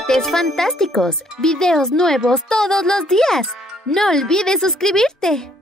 Juguetes fantásticos, videos nuevos todos los días. No olvides suscribirte.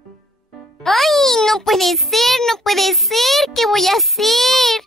¡Ay, no puede ser, no puede ser! ¿Qué voy a hacer?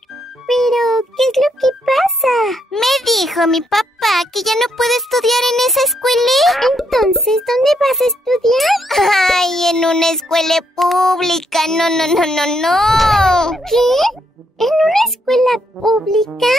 Pero, ¿qué es lo que pasa? Me dijo mi papá que ya no puedo estudiar en esa escuela. Entonces, ¿dónde vas a estudiar? Ay, en una escuela pública. No, no, no, no, no. ¿Qué? ¿En una escuela pública?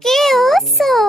¡Qué oso!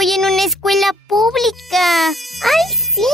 Voy en una escuela pública. ¡Ay, sí!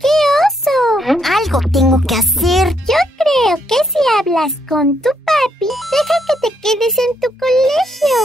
¡Qué oso! Algo tengo que hacer. Yo creo que si hablas con tu papi, deja que te quedes en tu colegio.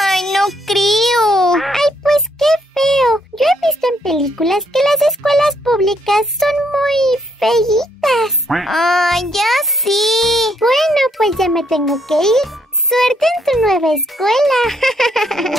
Ay, no creo. Ay, pues qué feo. Yo he visto en películas que las escuelas públicas son muy feitas. Ay, ya sí. Bueno, pues ya me tengo que ir. Suerte en tu nueva escuela.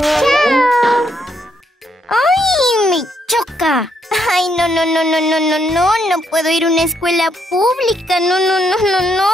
¡Chao! ¡Ay, me choca! Ay, no, no, no, no, no, no, no, no puedo ir a una escuela pública. No, no, no, no, no.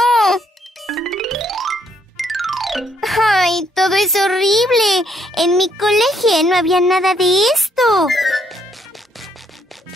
Ay, todo es horrible. En mi colegio no había nada de esto.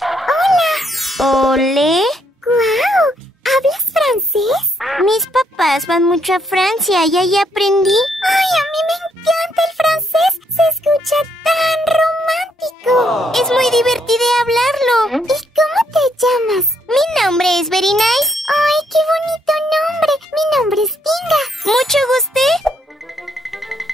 Hola. ¿Ole? ¡Guau! ¿Hablas francés? Mis papás van mucho a Francia y ahí aprendí. ¡Ay, a mí me encanta el francés! Se escucha tan romántico. Es muy divertido hablarlo. ¿Y cómo te llamas? Mi nombre es Very Nice. ¡Ay, qué bonito nombre! Mi nombre es Tinga. Mucho guste.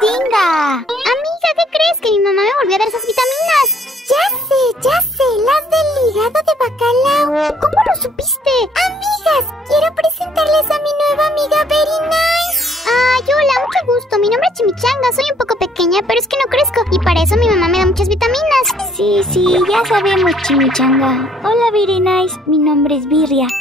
¡Tinga! Amiga, ¿qué crees? Que mi mamá me volvió a dar esas vitaminas. Ya sé, ya sé, las del hígado de bacalao. ¿Cómo lo supiste? Amigas, quiero presentarles a mi nueva amiga Very Nice. Ay, hola, mucho gusto. Mi nombre es Chimichanga. Soy un poco pequeña, pero es que no crezco. Y para eso mi mamá me da muchas vitaminas. Sí, sí, ya sabemos, Chimichanga. Hola, Very Nice. Mi nombre es Birria.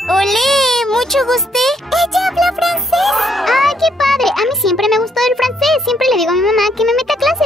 Olé, mucho guste. ¡Ella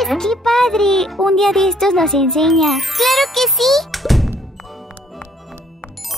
¡Qué padre! Un día de estos nos enseñas. Claro que sí.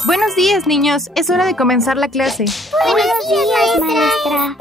Buenos días, niños. Es hora de comenzar la clase. Buenos días, maestra.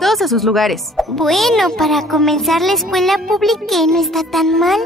Todos a sus lugares. Bueno, para comenzar la escuela pública no está tan mal.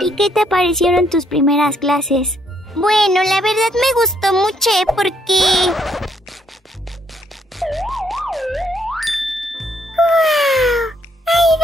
¿Y qué te parecieron tus primeras clases? Bueno, la verdad me gustó mucho ¿eh? porque...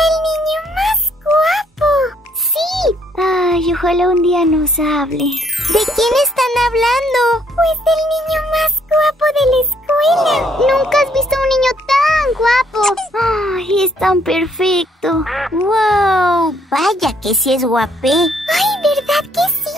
el niño más guapo! ¡Sí! Ay, ojalá un día nos hable. ¿De quién están hablando? Pues del niño más guapo de la escuela. Nunca has visto un niño tan guapo. Ay, es tan perfecto. ¡Wow! Vaya que sí es guapé. ¡Ay, verdad que sí!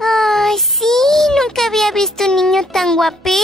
Ay, sí, nunca había visto un niño tan guapé.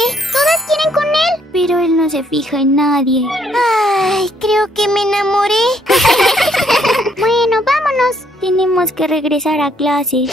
Quieren con él. Pero él no se fija en nadie. Ay, creo que me enamoré. Bueno, vámonos. Tenemos que regresar a clases.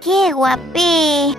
¡Qué guapé!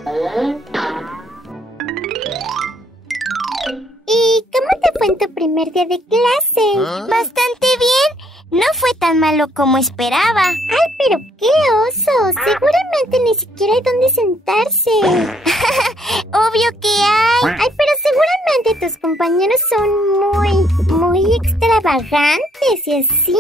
¿Y cómo te fue en tu primer día de clase? Bastante bien. No fue tan malo como esperaba. Ay, pero qué oso. Seguramente ni siquiera hay dónde sentarse. Obvio que hay. Ay, pero seguramente tus compañeros son muy, muy extravagantes y así.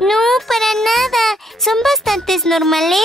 No, para nada. Son bastantes normales.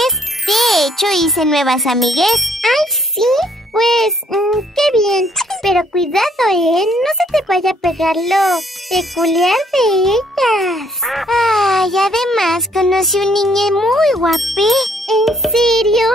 De hecho, hice nuevas amigues. Ay, sí. Pues, mm, qué bien. Pero cuidado, ¿eh? No se te vaya a pegar lo peculiar de ellas. Ay, además conocí un niño muy guapé. ¿En serio?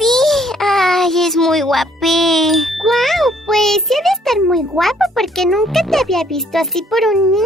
Sí, ay, es muy guapé. ¡Guau! Pues sí ha de estar muy guapo porque nunca te había visto así por un niño.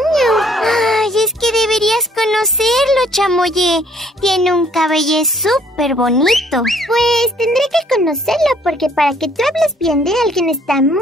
Ay, es que deberías conocerlo, chamoye. Tiene un cabello súper bonito. Pues tendré que conocerlo porque para que tú hables bien de alguien está muy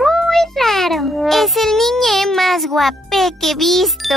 raro. Es el niño más guapé que he visto.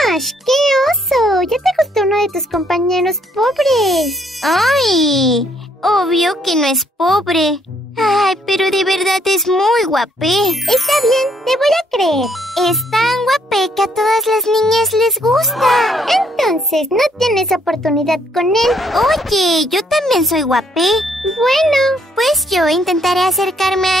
¡Ash! ¡Qué oso! Ya te gustó uno de tus compañeros pobres. Ay, obvio que no es pobre. Ay, pero de verdad es muy guapé. Está bien, te voy a creer. Es tan guapé que a todas las niñas les gusta. Entonces no tienes oportunidad con él. Oye, yo también soy guapé. Bueno, Pues yo intentaré acercarme a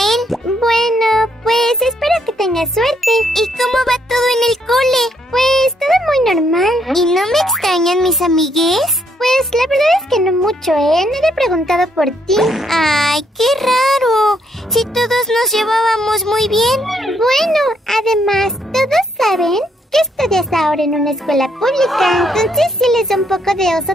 él. bueno, pues espero que tengas suerte. ¿Y cómo va todo en el cole? Pues todo muy normal. ¿Y no me extrañan mis amigues? Pues la verdad es que no mucho, ¿eh? No le he preguntado por ti. Ay, qué raro. Si todos nos llevábamos muy bien. Bueno, además, todos saben que estudias ahora en una escuela pública, entonces sí les da un poco de oso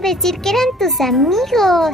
decir que eran tus amigos.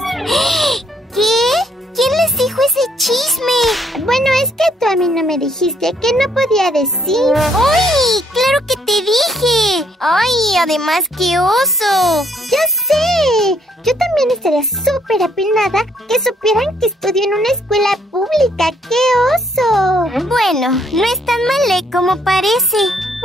¿Qué? ¿Quién les dijo ese chisme? Bueno, es que tú a mí no me dijiste que no podía decir. ¡Ay! ¡Claro que te dije! ¡Ay! Además, qué oso. ¡Ya sé! Yo también estaría súper apenada que supieran que estudio en una escuela pública. ¡Qué oso! Bueno, no es tan mal ¿eh? como parece.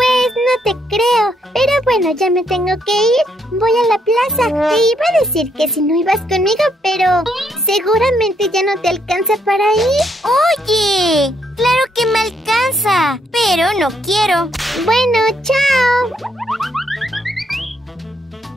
Pues no te creo. Pero bueno, ya me tengo que ir. Voy a la plaza. Te iba a decir que si no ibas conmigo, pero seguramente ya no te alcanza para ir. Oye, claro que me alcanza, pero no quiero. Bueno, chao.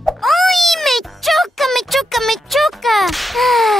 ¡Ay! Me choca, me choca, me choca.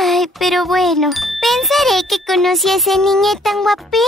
Ay, pero bueno, pensaré que conocí a ese niño tan guapé.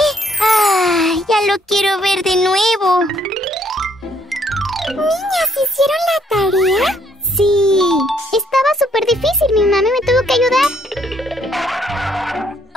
Ay, ya lo quiero ver de nuevo. Niñas, ¿hicieron la tarea? Sí. Estaba súper difícil. Mi mami me tuvo que ayudar.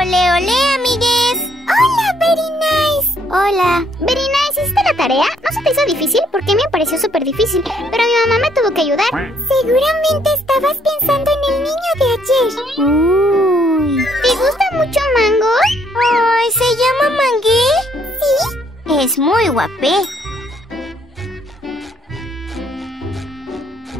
Ole, ole, amigues. Hola, Very Nice. Hola. Very Nice, ¿hiciste la tarea? ¿No se te hizo difícil? Porque me pareció súper difícil. Pero mi mamá me tuvo que ayudar. Seguramente estabas pensando en el niño de ayer. Uy. ¿Te gusta mucho Mango? Ay, ¿se llama Mangué? Sí. Es muy guapé.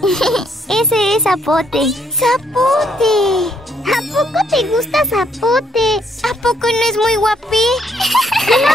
Ese es Zapote. ¡Zapote! ¿A poco te gusta Zapote? ¿A poco no es muy guapé?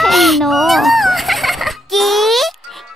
Ay, no. ¿Qué?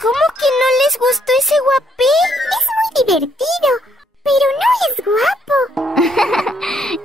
¿Cómo que no les gustó ese guapé? Es muy divertido, pero no es guapo.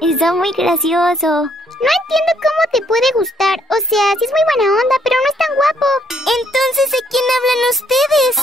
Está muy gracioso. No entiendo cómo te puede gustar. O sea, sí es muy buena onda, pero no es tan guapo. Entonces, ¿de quién hablan ustedes?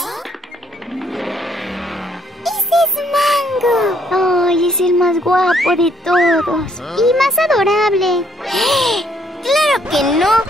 Ese es Mango. Ay, es el más guapo de todos. Y más adorable. ¡Claro que no!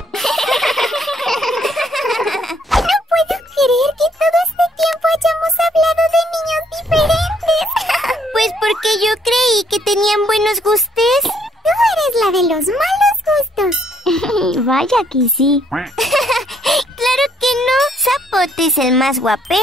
No puedo creer que todo este tiempo hayamos hablado de niños diferentes. Pues porque yo creí que tenían buenos gustes. Tú eres la de los malos gustos. Vaya que sí. ¡Claro que no! Zapote es el más guapé.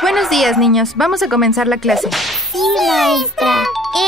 Buenos días, niños. Vamos a comenzar la clase. Sí, maestra.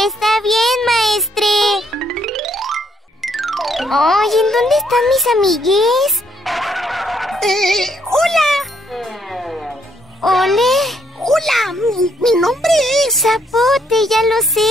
Está bien, maestre. Ay, ¿en dónde están mis amigues? Eh, hola, ¿Ole? hola, mi, mi nombre es... Zapote, ya lo sé.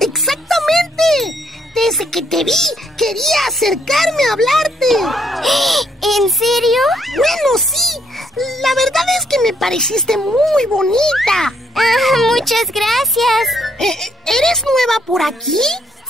Exactamente. Desde que te vi, quería acercarme a hablarte. ¿En serio? Bueno, sí, la verdad es que me pareciste muy bonita. Ah, muchas gracias. Eh, ¿Eres nueva por aquí?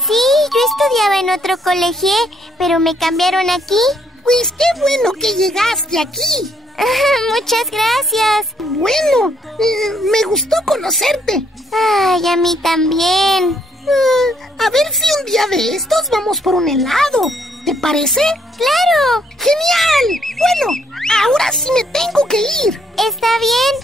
Sí, yo estudiaba en otro colegio, pero me cambiaron aquí. Pues qué bueno que llegaste aquí. Ah, muchas gracias. Bueno, eh, me gustó conocerte. Ay, a mí también. Ah, a ver si un día de estos vamos por un helado. ¿Te parece? ¡Claro! ¡Genial! Bueno, ahora sí me tengo que ir. ¿Está bien?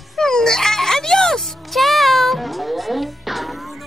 A- ¡Adiós! ¡Chao!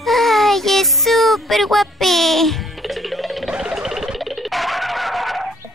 Ay, es súper guapé.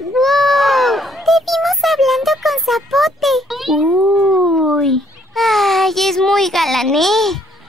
¡Wow! Te vimos hablando con Zapote. Uy. Ay, es muy galané.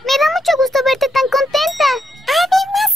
Me da mucho gusto verte tan contenta. Además,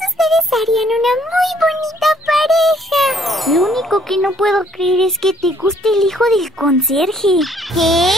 único que no puedo creer es que te guste el hijo del conserje. ¿Qué?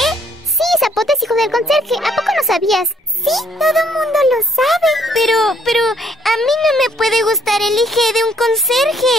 Sí, Zapote es hijo del conserje. ¿A poco no sabías? Sí, todo el mundo lo sabe. Pero, pero, a mí no me puede gustar el hijo de un conserje.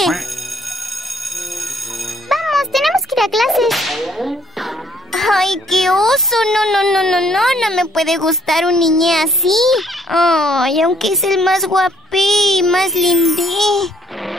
Vamos, tenemos que ir a clases. Ay, qué oso. No, no, no, no, no. No me puede gustar un niño así. Ay, aunque es el más guapé y más lindé.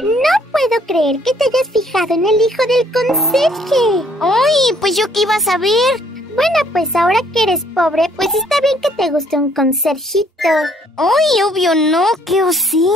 No puedo creer que te hayas fijado en el hijo del conserje. Ay, pues yo qué iba a saber. Bueno, pues ahora que eres pobre, pues está bien que te guste un conserjito. Ay, obvio no, ¿qué o sí?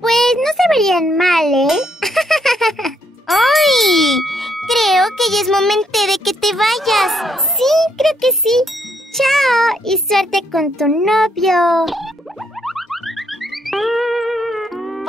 Pues no se verían mal, ¿eh? ¡Ay! Creo que ya es momento de que te vayas. Sí, creo que sí. Chao y suerte con tu novio.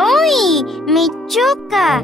¡Ay! Me choca.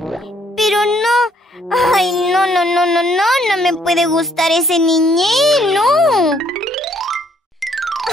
Pero no. Ay, no, no, no, no, no. No me puede gustar ese niñé, no.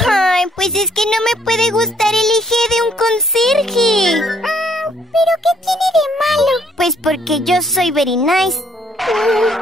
Ay, pues es que no me puede gustar el hijo de un conserje. ¿Pero qué tiene de malo? Pues porque yo soy very nice.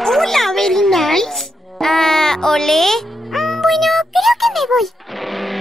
Hola, very nice. Ah, ¿olé? Mm, bueno, creo que me voy.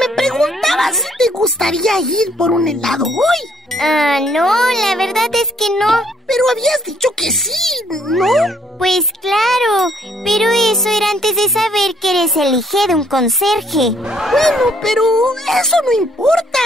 Me preguntaba si te gustaría ir por un helado hoy. Ah, no, la verdad es que no. Pero habías dicho que sí, ¿no? Pues claro, pero eso era antes de saber que eres el hijo de un conserje. Bueno, pero eso no importa.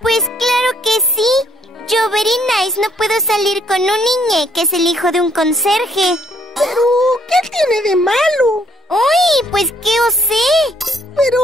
Pues claro que sí. Yo, very nice, no puedo salir con un niñe que es el hijo de un conserje. Pero, ¿qué tiene de malo? ¡Uy! Pues qué os sé. Pero,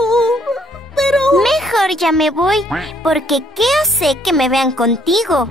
pero... Mejor ya me voy, porque qué sé que me vean contigo.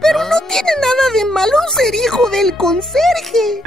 Pero no tiene nada de malo ser hijo del conserje.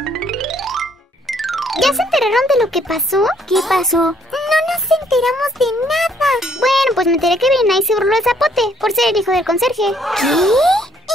¿Ya se enteraron de lo que pasó? ¿Qué pasó? No nos enteramos de nada. Bueno, pues me enteré que Nice se burló de Zapote por ser el hijo del conserje. ¿Qué?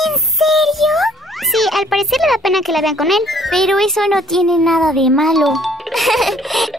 ¿En serio? Sí, al parecer le da pena que la vean con él. Pero eso no tiene nada de malo.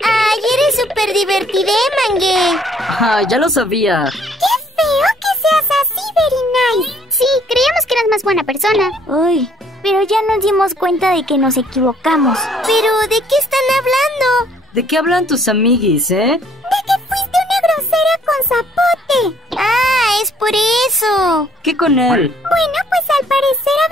¡Ay, eres súper divertida, Mangue! Ah, ya lo sabía. ¡Qué feo que seas así, Very Nice! Sí, creíamos que eras más buena persona. Uy, pero ya nos dimos cuenta de que nos equivocamos. ¿Pero de qué están hablando? ¿De qué hablan tus amiguis, eh? De que fuiste una grosera con Zapote. Ah, es por eso. ¿Qué con él? Bueno, pues al parecer a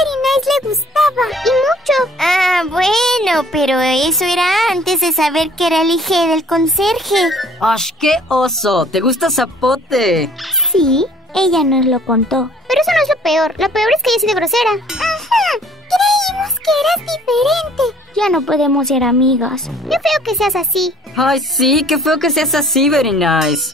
Nice le gustaba. Y mucho. Ah, bueno, pero eso era antes de saber que era el hijo del conserje. ¡Ash, qué oso! ¿Te gusta Zapote? Sí, ella nos lo contó. Pero eso no es lo peor. Lo peor es que haya sido grosera. Ajá. Creímos que eras diferente. Ya no podemos ser amigas. Qué feo que seas así. Ay, sí, qué feo que seas así, very nice.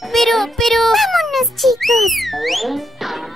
Pero, pero... Vámonos, chicos.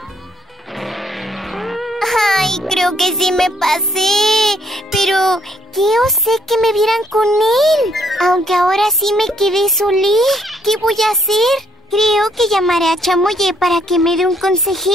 Ay, creo que sí me pasé. Pero, ¿qué os sé que me vieran con él? Aunque ahora sí me quedé solé. ¿Qué voy a hacer? Creo que llamaré a Chamoye para que me dé un conseje.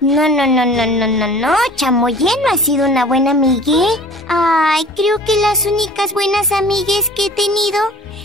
No, no, no, no, no, no, no. Chamoye no ha sido una buena amigue. Ay, creo que las únicas buenas amigues que he tenido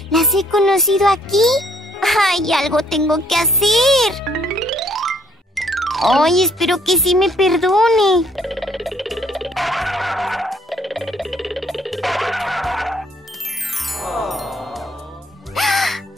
las he conocido aquí. Ay, algo tengo que hacer. Ay, espero que sí me perdone.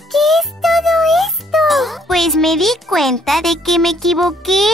¿Qué es todo esto? Pues me di cuenta de que me equivoqué.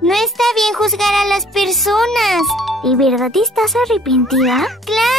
No está bien juzgar a las personas. ¿De verdad estás arrepentida? Claro,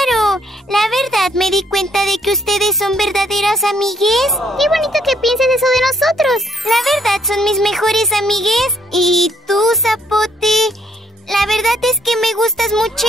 la verdad me di cuenta de que ustedes son verdaderas amigues. Qué bonito que pienses eso de nosotros. La verdad son mis mejores amigues. Y tú, Zapote, la verdad es que me gustas mucho.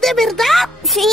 ¿De verdad? Sí,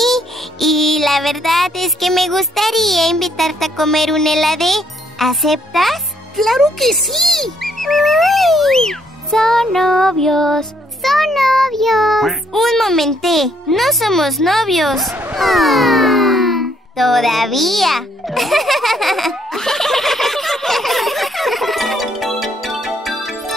y la verdad es que me gustaría invitarte a comer un helade. ¿Aceptas? ¡Claro que sí! ¡Uy! Son novios. Son novios. Un momenté, no somos novios. Ah. Todavía.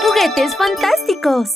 Juguetes fantásticos.